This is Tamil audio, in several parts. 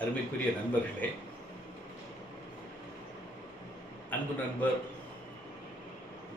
அருமைக்குரிய நண்பர்களே அன்பு நண்பர்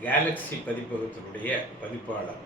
கேலக்ஸி பதிப்பகத்தினுடைய பதிப்பாளர்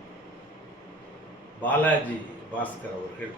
பாலாஜி பாஸ்கர் அவர்கள்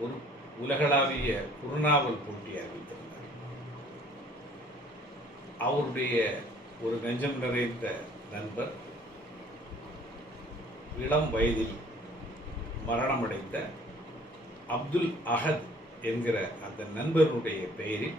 ஒரு உலகளாவிய குறுநாவல் போட்டி அறிவித்திருந்தார். அவருடைய ஒரு நெஞ்சம் நிறைந்த நண்பர் இளம் வயதில் மரணமடைந்த அப்துல் அகத் என்கிற அந்த நண்பருடைய பெயரில்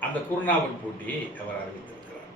அந்த குருநாவல் போட்டியை அவர் அறிவித்திருக்கிறார்.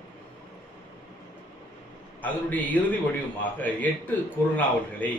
அதனுடைய இறுதி வடிவமாக எட்டு குறுநாவல்களை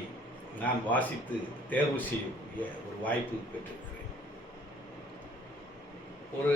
நான் வாசித்து தேர்வு செய்யக்கூடிய ஒரு வாய்ப்பு பெற்றிருக்கிறேன். ஒரு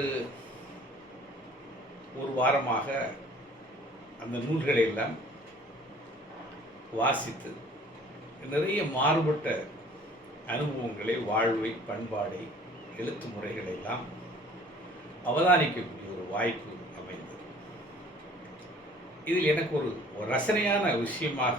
ஒரு வாரமாக அந்த நூல்களை எல்லாம் வாசித்து நிறைய மாறுபட்ட அனுபவங்களை வாழ்வை பண்பாடை எழுத்து முறைகளை எல்லாம் அவதானிக்கக்கூடிய ஒரு வாய்ப்பு அமைந்தது. இதில் எனக்கு ஒரு ஒரு ரசனையான விஷயமாக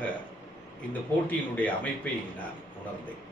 இந்த போட்டியினுடைய அமைப்பை நான் உணர்ந்தேன்.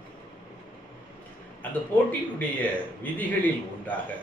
அந்த போட்டியினுடைய விதிகளில் ஒன்றாக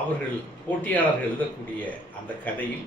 அவர்கள் போட்டியாளர்கள் எழுதக்கூடிய அந்த கதையில்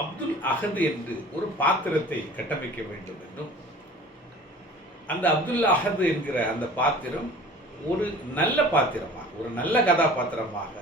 அப்துல் அகது என்று ஒரு பாத்திரத்தை கட்டமைக்க வேண்டும் என்றும் அந்த அப்துல் அஹது என்கிற அந்த பாத்திரம் ஒரு நல்ல பாத்திரமாக ஒரு நல்ல கதாபாத்திரமாக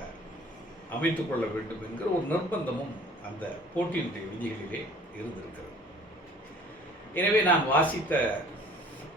அமைத்து கொள்ள வேண்டும் என்கிற ஒரு நிர்பந்தமும் அந்த போட்டியினுடைய விதிகளிலே இருந்திருக்கிறது. எனவே நான் வாசித்த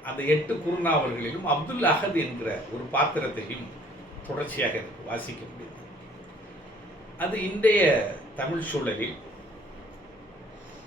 அந்த எட்டு குருணாவர்களிலும் அப்துல் அகது என்கிற ஒரு பாத்திரத்தையும் தொடர்ச்சியாக எனக்கு வாசிக்க முடியுது அது இன்றைய தமிழ் சூழலில்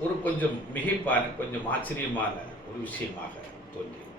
ஒரு கொஞ்சம் மிகைப்பான கொஞ்சம் ஆச்சரியமான ஒரு விஷயமாக தோன்றியது.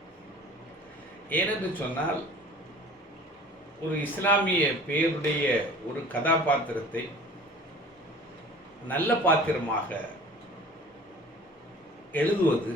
ஏனென்று சொன்னால் ஒரு இஸ்லாமிய பேருடைய ஒரு கதாபாத்திரத்தை நல்ல பாத்திரமாக எழுதுவது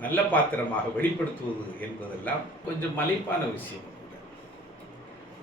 நல்ல பாத்திரமாக வெளிப்படுத்துவது என்பதெல்லாம் கொஞ்சம் மலைப்பான விஷயம்.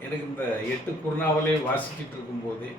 எனக்கு இந்த எட்டு குருணாவலே வாசிச்சுட்டு இருக்கும்போதே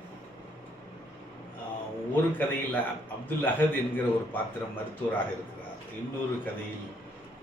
ஒரு கதையில் அப்துல் அகத் என்கிற ஒரு பாத்திரம் மருத்துவராக இருக்கிறார். இன்னொரு கதையில்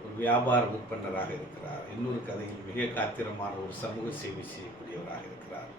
ஒரு வியாபார உற்பன்னராக இருக்கிறார். இன்னொரு கதையில் மிக காத்திரமான ஒரு சமூக சேவை செய்யக்கூடியவராக இருக்கிறார்.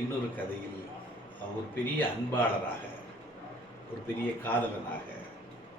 இன்னொரு கதையில் ஒரு பெரிய அன்பாளராக ஒரு பெரிய காதலனாக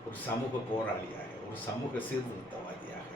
ஒரு சமூக போராளியாக ஒரு சமூக சீர்திருத்தவாதியாக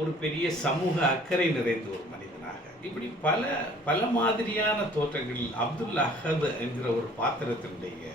ஒரு பெரிய சமூக அக்கறை நிறைந்த ஒரு மனிதனாக இப்படி பல பல மாதிரியான தோற்றங்களில் அப்துல் அஹத் என்கிற ஒரு பாத்திரத்தினுடைய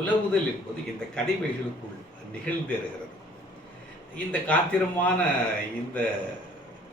உலவுதல் என்பது இந்த கடைமைகளுக்குள் நிகழ்ந்து வருகிறது. இந்த காத்திரமான இந்த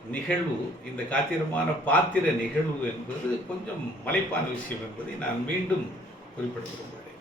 நிகழ்வு இந்த காத்திரமான பாத்திர நிகழ்வு என்பது கொஞ்சம் மலைப்பான விஷயம் என்பதை நான் மீண்டும் குறிப்பிட விரும்புகிறேன்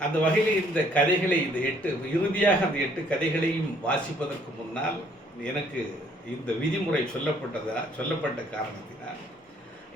அந்த வகையில் இந்த கதைகளை இந்த எட்டு இறுதியாக அந்த எட்டு கதைகளையும் வாசிப்பதற்கு முன்னால் எனக்கு இந்த விதிமுறை சொல்லப்பட்டதா சொல்லப்பட்ட காரணத்தினால்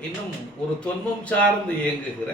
இன்னும் ஒரு தொன்மம் சார்ந்து இயங்குகிற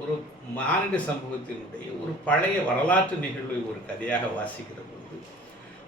ஒரு மானிட சமூகத்தினுடைய ஒரு பழைய வரலாற்று நிகழ்வை ஒரு கதையாக வாசிக்கிற பொழுது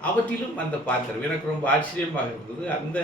அவற்றிலும் அந்த பாத்திரம் எனக்கு ரொம்ப ஆச்சரியமாக இருந்தது. அந்த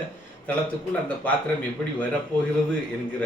தளத்துக்குள் அந்த பாத்திரம் எப்படி வரப்போகிறது என்கிற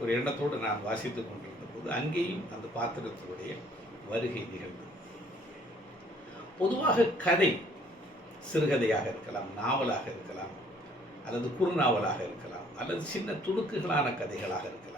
ஒரு எண்ணத்தோடு நான் வாசித்துக் கொண்டிருந்த போது அங்கேயும் அந்த பாத்திரத்தினுடைய வருகை நிகழ்ந்தது. பொதுவாக கதை சிறுகதையாக இருக்கலாம் நாவலாக இருக்கலாம் அல்லது குறுநாவலாக இருக்கலாம் அல்லது சின்ன துடுக்குகளான கதைகளாக இருக்கலாம்.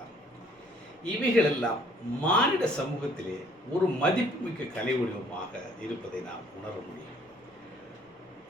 இவைகள் எல்லாம் மானிட சமூகத்திலே ஒரு மதிப்புமிக்க கலை வடிவமாக இருப்பதை நாம் உணர முடியும்.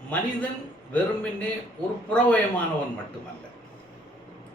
மனிதன் வெறுமென்னே ஒரு புறவயமானவன் மட்டுமல்ல.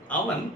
அவன்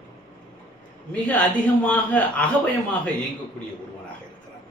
மிக அதிகமாக அகவயமாக இயங்கக்கூடிய ஒருவனாக இருக்கிறான்.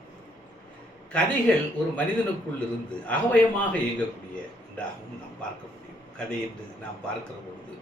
கதைகள் ஒரு மனிதனுக்குள் இருந்து அகவயமாக இயங்கக்கூடிய என்றாகவும் நாம் பார்க்க முடியும். கதை என்று நாம் பார்க்கிற பொழுது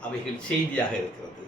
அவைகள் செய்தியாக இருக்கிறது.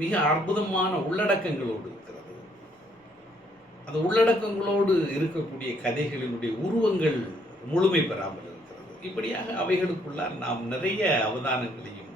மிக அற்புதமான உள்ளடக்கங்களோடு இருக்கிறது. அந்த உள்ளடக்கங்களோடு இருக்கக்கூடிய கதைகளினுடைய உருவங்கள் முழுமை பெறாமல் இருக்கிறது. இப்படியாக அவைகளுக்குள்ளால் நாம் நிறைய அவதானங்களையும்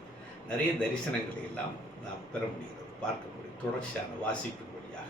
நிறைய தரிசனங்களை எல்லாம் நாம் பெற முடிகிறது. பார்க்க முடியும் தொடர்ச்சியான வாசிப்பின் வழியாக.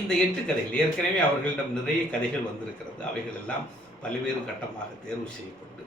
இந்த எட்டு கதைகள் ஏற்கனவே அவர்களிடம் நிறைய கதைகள் வந்திருக்கிறது. அவைகள் எல்லாம் பல்வேறு கட்டமாக தேர்வு செய்யப்பட்டு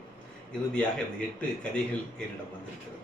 இறுதியாக இந்த எட்டு கதைகள் என்னிடம் வந்திருக்கிறது.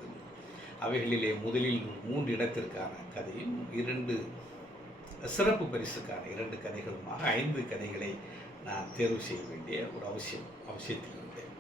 அவைகளிலே முதலில் மூன்று இடத்திற்கான கதையும் இரண்டு சிறப்பு பரிசுக்கான இரண்டு கதைகளுமாக ஐந்து கதைகளை நான் தேர்வு செய்ய வேண்டிய ஒரு அவசியம் அவசியத்தில் இருந்தேன்.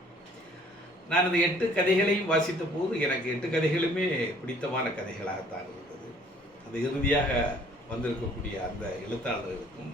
நான் இந்த எட்டு கதைகளையும் வாசித்த போது எனக்கு எட்டு கதைகளுமே பிடித்தமான கதைகளாகத்தான் இருந்தது. அது இறுதியாக வந்திருக்கக்கூடிய அந்த எழுத்தாளர்களுக்கும்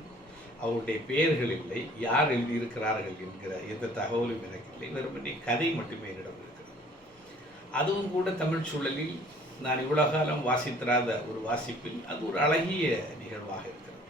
அவருடைய பெயர்கள் இல்லை யார் எழுதியிருக்கிறார்கள் என்கிற எந்த தகவலும் எனக்கு இல்லை. வெறுமனே கதை மட்டுமே என்னிடம் அதுவும் கூட தமிழ் சூழலில் நான் இவ்வளோ காலம் வாசித்திராத ஒரு வாசிப்பில் அது ஒரு அழகிய நிகழ்வாக இருக்கிறது.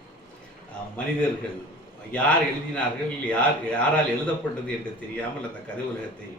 மனிதர்கள் யார் எழுதினார்கள் யார் யாரால் எழுதப்பட்டது என்று தெரியாமல் அந்த கதை உலகத்தை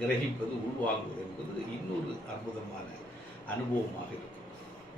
கிரகிப்பது உள்வாங்குவது என்பது இன்னொரு அற்புதமான அனுபவமாக இருக்கும்.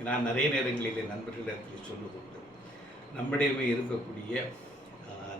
நான் நிறைய நேரங்களில் நண்பர்களிடத்தில் சொல்வதுண்டு நம்மிடமே இருக்கக்கூடிய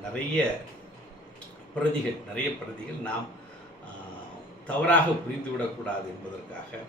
நிறைய பிரதிகள் நிறைய பிரதிகள் நாம் தவறாக புரிந்துவிடக்கூடாது என்பதற்காக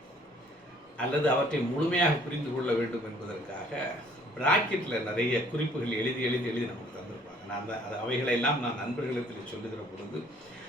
அல்லது அவற்றை முழுமையாக புரிந்து கொள்ள வேண்டும் என்பதற்காக பிராக்கெட்டில் நிறைய குறிப்புகள் எழுதி எழுதி எழுதி நமக்கு தந்திருப்பாங்க. நான் அந்த அவைகளெல்லாம் நான் நண்பர்களிடத்தில் சொல்லுகிற பொழுது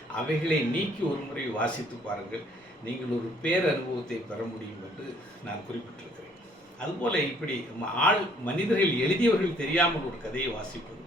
அவைகளை நீக்கி ஒரு முறை வாசித்து பாருங்கள். நீங்கள் ஒரு பேர் அனுபவத்தை பெற முடியும் என்று நான் குறிப்பிட்டிருக்கிறேன். அதுபோல் இப்படி ம- ஆள் மனிதர்கள் எழுதியவர்கள் தெரியாமல் ஒரு கதையை வாசிப்பது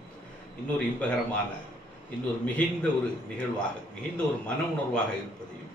இன்னொரு இன்பகரமான இன்னொரு மிகுந்த ஒரு நிகழ்வாக மிகுந்த ஒரு மன உணர்வாக இருப்பதையும்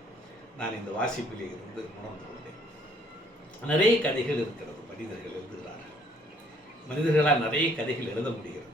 நான் இந்த வாசிப்பிலே இருந்து உணர்ந்து கொண்டேன் நிறைய கதைகள் இருக்கிறது மனிதர்கள் எழுதுகிறார்கள். மனிதர்களால் நிறைய கதைகள் எழுத முடிகிறது.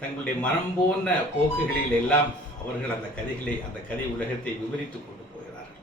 தங்களுடைய மனம் போன்ற போக்குகளில் எல்லாம் அவர்கள் அந்த கதைகளை அந்த கதை உலகத்தை விவரித்துக் கொண்டு போகிறார்கள்.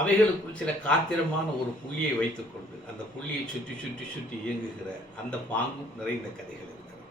அவைகளுக்குள் சில காத்திரமான ஒரு புள்ளியை வைத்துக்கொண்டு அந்த புள்ளியை சுற்றி சுற்றி சுற்றி இயங்குகிற அந்த பாங்கும் நிறைந்த கதைகள் இருக்கிறது.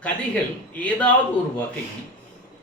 கதைகள் ஏதாவது ஒரு வகையில்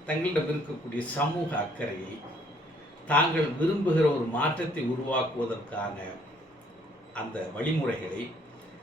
தங்களிடம் இருக்கக்கூடிய சமூக அக்கறையை தாங்கள் விரும்புகிற ஒரு மாற்றத்தை உருவாக்குவதற்கான அந்த வழிமுறைகளை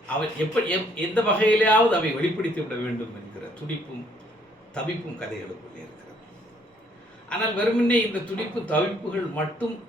அவை எப்படி எப்- எந்த வகையிலாவது அவை வெளிப்படுத்தி விட வேண்டும் என்கிற துடிப்பும் தவிப்பும் கதைகளுக்குள்ளே இருக்கிறது. ஆனால் வெறுமனே இந்த துடிப்பு தவிப்புகள் மட்டும்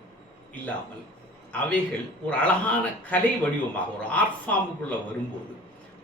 இல்லாமல் அவைகள் ஒரு அழகான கலை வடிவமாக ஒரு ஆர்ட் ஃபார்முக்குள்ளே வரும்போது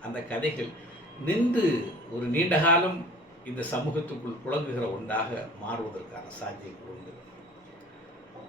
அந்த கதைகள் நின்று ஒரு நீண்ட காலம் இந்த சமூகத்துக்குள் புழங்குகிற ஒன்றாக மாறுவதற்கான சாத்தியங்கள் உண்டு.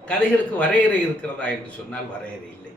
கதைகளுக்கு வரையறை இருக்கிறதா என்று சொன்னால் வரையறை இல்லை.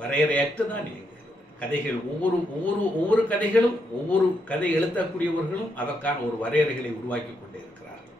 வரையறையற்று தான் இயங்குகிறது கதைகள் ஒவ்வொரு ஒவ்வொரு ஒவ்வொரு கதைகளும் ஒவ்வொரு கதை எழுத்தக்கூடியவர்களும் அதற்கான ஒரு வரையறைகளை உருவாக்கி கொண்டே இருக்கிறார்கள்.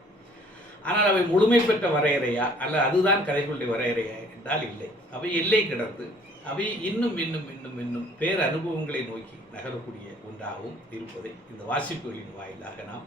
ஆனால் அவை முழுமை பெற்ற வரையறையா? அல்ல அதுதான் கதைகளுடைய வரையறையா என்றால் இல்லை. அவை எல்லை கிடந்து அவை இன்னும் இன்னும் இன்னும் இன்னும் பேர் அனுபவங்களை நோக்கி நகரக்கூடிய ஒன்றாகவும் இருப்பதை இந்த வாசிப்புகளின் வாயிலாக நாம்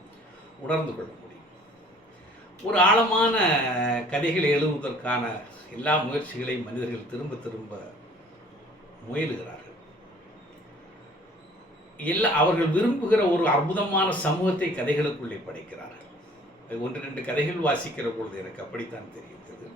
உணர்ந்து கொள்ள முடியும். ஒரு ஆழமான கதைகளை எழுதுவதற்கான எல்லா முயற்சிகளையும் மனிதர்கள் திரும்ப திரும்ப முயலுகிறார்கள். எல்லா அவர்கள் விரும்புகிற ஒரு அற்புதமான சமூகத்தை கதைகளுக்குள்ளே படைக்கிறார்கள். ஒன்று ரெண்டு கதைகள் வாசிக்கிற பொழுது எனக்கு அப்படித்தான் தெரிந்தது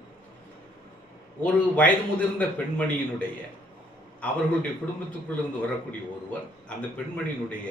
ஒரு வயது முதிர்ந்த பெண்மணியினுடைய அவர்களுடைய குடும்பத்துக்குள்ளிருந்து வரக்கூடிய ஒருவர் அந்த பெண்மணியினுடைய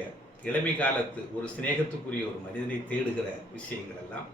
இளமை காலத்து ஒரு சிநேகத்துக்குரிய ஒரு மனிதனை தேடுகிற விஷயங்கள் எல்லாம்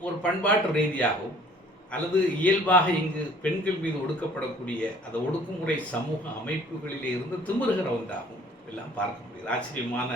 ஒரு பண்பாட்டு ரீதியாகவும் அல்லது இயல்பாக இங்கு பெண்கள் மீது ஒடுக்கப்படக்கூடிய அந்த ஒடுக்குமுறை சமூக அமைப்புகளிலே இருந்து திமிருகிற ஒன்றாகவும் எல்லாம் பார்க்க முடியுது ஆச்சரியமான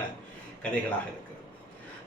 கதைகளாக இருக்கிறது.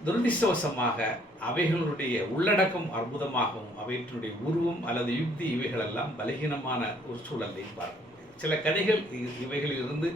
துரதிர்ஷ்டவசமாக அவைகளுடைய உள்ளடக்கம் அற்புதமாகவும் அவற்றினுடைய உருவம் அல்லது யுக்தி இவைகளெல்லாம் பலகீனமான ஒரு சூழலையும் பார்க்க முடியும் சில கதைகள் இ- இவைகளிலிருந்து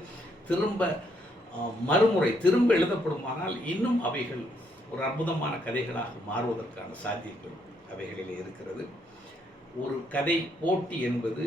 திரும்ப மறுமுறை திரும்ப எழுதப்படுமானால் இன்னும் அவைகள் ஒரு அற்புதமான கதைகளாக மாறுவதற்கான சாத்தியங்கள் அவைகளிலே இருக்கிறது. ஒரு கதை போட்டி என்பது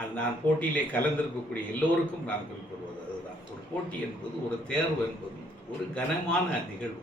அது நான் போட்டியிலே கலந்திருக்கக்கூடிய எல்லோருக்கும் நான் குறிப்பிடுவது அதுதான். ஒரு போட்டி என்பது ஒரு தேர்வு என்பது ஒரு கனமான நிகழ்வு.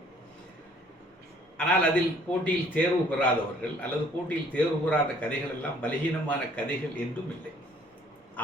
ஆனால் அதில் போட்டியில் தேர்வு பெறாதவர்கள் அல்லது போட்டியில் தேர்வு பெறாத கதைகள் எல்லாம் பலகீனமான கதைகள் என்றும் இல்லை.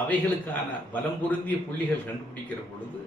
அவைகளுக்கான பலம் பொருந்திய புள்ளிகள் கண்டுபிடிக்கிற பொழுது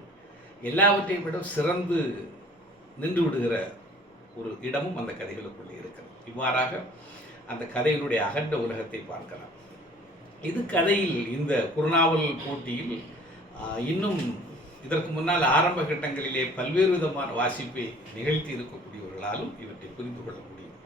எல்லாவற்றையும் விட சிறந்து நின்று விடுகிற ஒரு இடமும் அந்த கதைகளுக்குள்ளே இருக்கிறது. இவ்வாறாக அந்த கதையினுடைய அகண்ட உலகத்தை பார்க்கலாம். இது கதையில் இந்த குறுநாவல் போட்டியில் இன்னும் இதற்கு முன்னால் ஆரம்ப கட்டங்களிலே பல்வேறு விதமான வாசிப்பை நிகழ்த்தி இருக்கக்கூடியவர்களாலும் இவற்றை புரிந்து கொள்ள முடியும்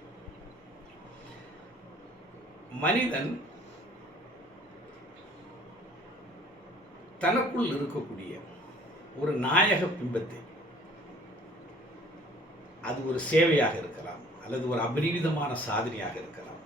மனிதன் தனக்குள் இருக்கக்கூடிய ஒரு நாயக பிம்பத்தை அது ஒரு சேவையாக இருக்கலாம் அல்லது ஒரு அபரிவிதமான சாதனையாக இருக்கலாம்.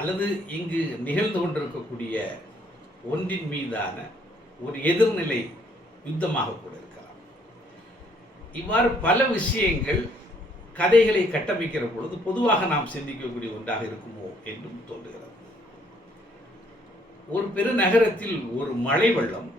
அல்லது இங்கு நிகழ்ந்து கொண்டிருக்கக்கூடிய ஒன்றின் மீதான ஒரு எதிர்நிலை யுத்தமாக கூட இருக்கலாம். இவ்வாறு பல விஷயங்கள் கதைகளை கட்டமைக்கிற பொழுது பொதுவாக நாம் சிந்திக்கக்கூடிய ஒன்றாக இருக்குமோ என்றும் தோன்றுகிறது. ஒரு பெருநகரத்தில் ஒரு மழை வெள்ளம்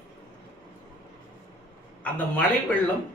அந்த மழை வெள்ளம்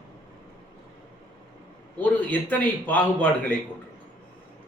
ஒரு எத்தனை பாகுபாடுகளை கொண்டிருக்கும்?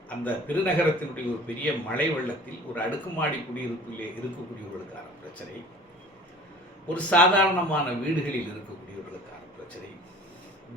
அந்த பெருநகரத்தினுடைய ஒரு பெரிய மலை வெள்ளத்தில் ஒரு அடுக்குமாடி குடியிருப்பிலே இருக்கக்கூடியவர்களுக்கான பிரச்சனை. ஒரு சாதாரணமான வீடுகளில் இருக்கக்கூடியவர்களுக்கான பிரச்சனை.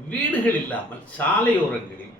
வீடுகள் இல்லாமல் சாலையோரங்களில்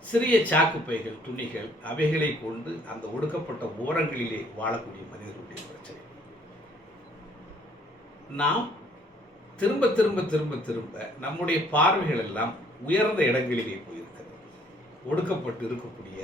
சிறிய சாக்குப்பைகள் துணிகள் அவைகளை கொண்டு அந்த ஒடுக்கப்பட்ட ஓரங்களிலே வாழக்கூடிய மனிதர்களுடைய பிரச்சனை. நாம் திரும்ப திரும்ப திரும்ப திரும்ப நம்முடைய பார்வைகள் எல்லாம் உயர்ந்த இடங்களிலே போயிருக்கிறது. ஒடுக்கப்பட்டு இருக்கக்கூடிய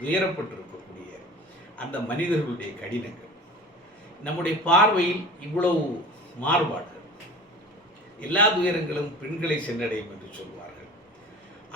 துயரப்பட்டு இருக்கக்கூடிய அந்த மனிதர்களுடைய கடினங்கள். நம்முடைய பார்வையில் இவ்வளவு மாறுபாடுகள். எல்லா துயரங்களும் பெண்களை சென்றடையும் என்று சொல்வார்கள்.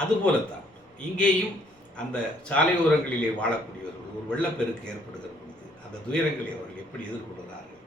அதுபோலத்தான் இங்கேயும் அந்த சாலையோரங்களிலே வாழக்கூடியவர்கள் ஒரு வெள்ளப்பெருக்கு ஏற்படுகிற பொழுது அந்த துயரங்களை அவர்கள் எப்படி எதிர்கொள்கிறார்கள்?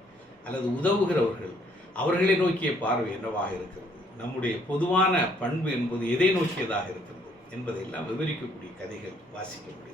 அல்லது உதவுகிறவர்கள் அவர்களை நோக்கிய பார்வை என்னவாக இருக்கிறது? நம்முடைய பொதுவான பண்பு என்பது எதை நோக்கியதாக இருக்கிறது என்பதையெல்லாம் விவரிக்கக்கூடிய கதைகள் வாசிக்க முடியுது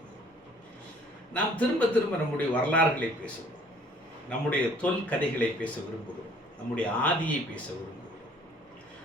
நாம் திரும்ப திரும்ப நம்முடைய வரலாறுகளை பேசுகிறோம் நம்முடைய தொல் கதைகளை பேச விரும்புகிறோம். நம்முடைய ஆதியை பேச விரும்புகிறோம்.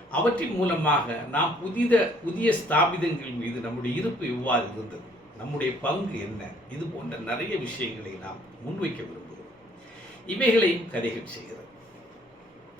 அவற்றின் மூலமாக நாம் புதித புதிய ஸ்தாபிதங்கள் மீது நம்முடைய இருப்பு எவ்வாறு இருந்தது? நம்முடைய பங்கு என்ன? இது போன்ற நிறைய விஷயங்களை நாம் முன்வைக்க விரும்புகிறோம். இவைகளையும் கதைகள் செய்கிறது.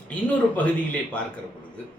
இன்னொரு பகுதியிலே பார்க்கிற பொழுது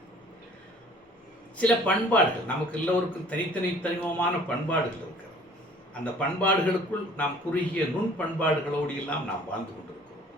சில பண்பாடுகள் நமக்கு எல்லோருக்கும் தனித்தனி தனிமமான பண்பாடுகள் இருக்கிறது. அந்த பண்பாடுகளுக்குள் நாம் குறுகிய நுண் பண்பாடுகளோடு எல்லாம் நாம் வாழ்ந்து கொண்டிருக்கிறோம்.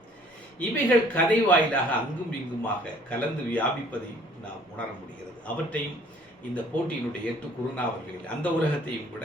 இவைகள் கதை வாயிலாக அங்கும் இங்குமாக கலந்து வியாபிப்பதையும் நாம் உணர முடிகிறது. அவற்றையும் இந்த போட்டியினுடைய எட்டு குறுநாவல்களில் அந்த உலகத்தையும் கூட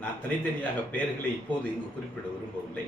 நான் தனித்தனியாக பெயர்களை இப்போது இங்கு குறிப்பிட விரும்பவில்லை.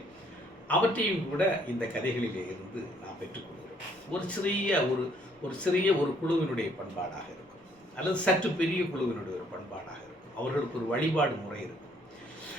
அவற்றையும் கூட இந்த கதைகளிலே இருந்து நாம் பெற்றுக்கொள்கிறோம் ஒரு சிறிய ஒரு ஒரு சிறிய ஒரு குழுவினுடைய பண்பாடாக இருக்கும். அல்லது சற்று பெரிய குழுவினுடைய ஒரு பண்பாடாக இருக்கும். அவர்களுக்கு ஒரு வழிபாடு முறை இருக்கும்.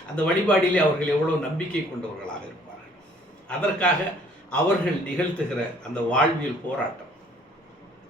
அந்த வழிபாடிலே அவர்கள் எவ்வளவு நம்பிக்கை கொண்டவர்களாக இருப்பார்கள். அதற்காக அவர்கள் நிகழ்த்துகிற அந்த வாழ்வியல் போராட்டம்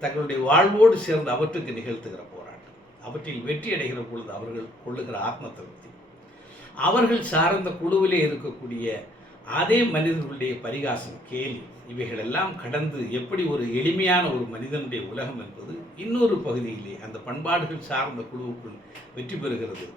தங்களுடைய வாழ்வோடு சேர்ந்து அவற்றுக்கு நிகழ்த்துகிற போராட்டம் அவற்றில் வெற்றி அடைகிற பொழுது அவர்கள் கொள்ளுகிற ஆத்ம திருப்தி. அவர்கள் சார்ந்த குழுவிலே இருக்கக்கூடிய அதே மனிதர்களுடைய பரிகாசம் கேலி இவைகளெல்லாம் கடந்து எப்படி ஒரு எளிமையான ஒரு மனிதனுடைய உலகம் என்பது இன்னொரு பகுதியிலே அந்த பண்பாடுகள் சார்ந்த குழுவுக்குள் வெற்றி பெறுகிறது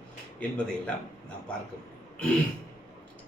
என்பதையெல்லாம் நாம் பார்க்க முடியும்.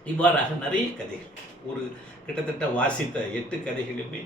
இவ்வாறாக நிறைய கதைகள் ஒரு கிட்டத்தட்ட வாசித்த எட்டு கதைகளுமே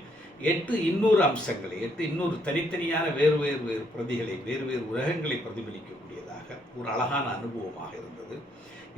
எட்டு இன்னொரு அம்சங்களை எட்டு இன்னொரு தனித்தனியான வேறு வேறு வேறு பிரதிகளை வேறு வேறு உலகங்களை பிரதிபலிக்கக்கூடியதாக ஒரு அழகான அனுபவமாக இருந்தது.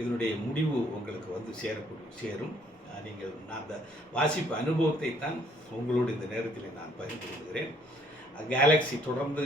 இதனுடைய முடிவு உங்களுக்கு வந்து சேரக்கூடிய சேரும். நீங்கள் நான் அந்த வாசிப்பு அனுபவத்தை தான் உங்களோடு இந்த நேரத்தில் நான் பகிர்ந்து கொள்கிறேன். கேலக்ஸி தொடர்ந்து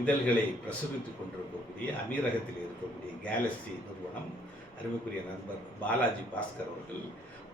இதழ்களை பிரசுரித்துக் கொண்டிருக்கக்கூடிய அமீரகத்தில் இருக்கக்கூடிய கேலக்ஸி நிறுவனம் அருமைக்குரிய நண்பர் பாலாஜி பாஸ்கர் அவர்கள்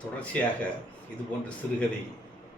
தொடர்ச்சியாக இது போன்ற சிறுகதை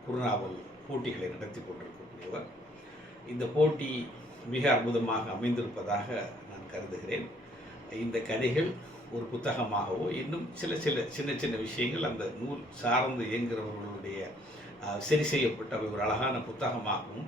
குறுநாவல் போட்டிகளை நடத்தி கொண்டிருக்கக்கூடியவர். இந்த போட்டி மிக அற்புதமாக அமைந்திருப்பதாக நான் கருதுகிறேன். இந்த கதைகள் ஒரு புத்தகமாகவோ இன்னும் சில சில சின்ன சின்ன விஷயங்கள் அந்த நூல் சார்ந்து இயங்குகிறவர்களுடைய சரி செய்யப்பட்ட ஒரு அழகான புத்தகமாகவும்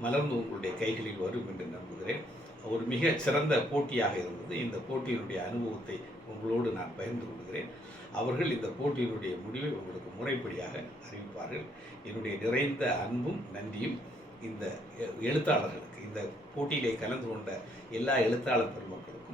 மலர்ந்து உங்களுடைய கைகளில் வரும் என்று நம்புகிறேன். ஒரு மிக சிறந்த போட்டியாக இருந்தது. இந்த போட்டியினுடைய அனுபவத்தை உங்களோடு நான் பகிர்ந்து கொள்கிறேன். அவர்கள் இந்த போட்டியினுடைய முடிவை உங்களுக்கு முறைப்படியாக அறிவிப்பார்கள். என்னுடைய நிறைந்த அன்பும் நன்றியும் இந்த எ- எழுத்தாளர்களுக்கு இந்த போட்டியிலே கலந்து கொண்ட எல்லா எழுத்தாளர் பெருமக்களுக்கும்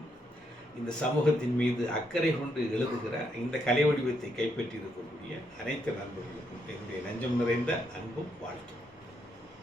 இந்த சமூகத்தின் மீது அக்கறை கொண்டு எழுதுகிற இந்த கலை வடிவத்தை கைப்பற்றி இருக்கக்கூடிய அனைத்து நண்பர்களுக்கும் என்னுடைய நெஞ்சம் நிறைந்த அன்பும் வாழ்த்தும்.